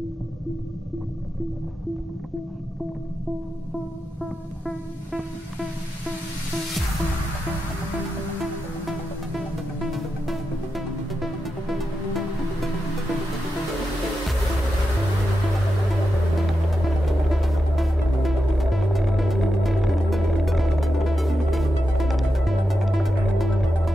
Thank you.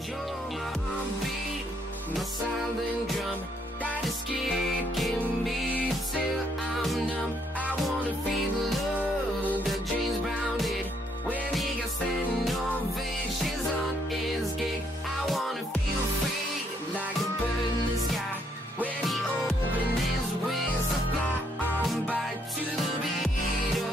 You're my heartbeat, my silent drum that is kicking me till I'm numb.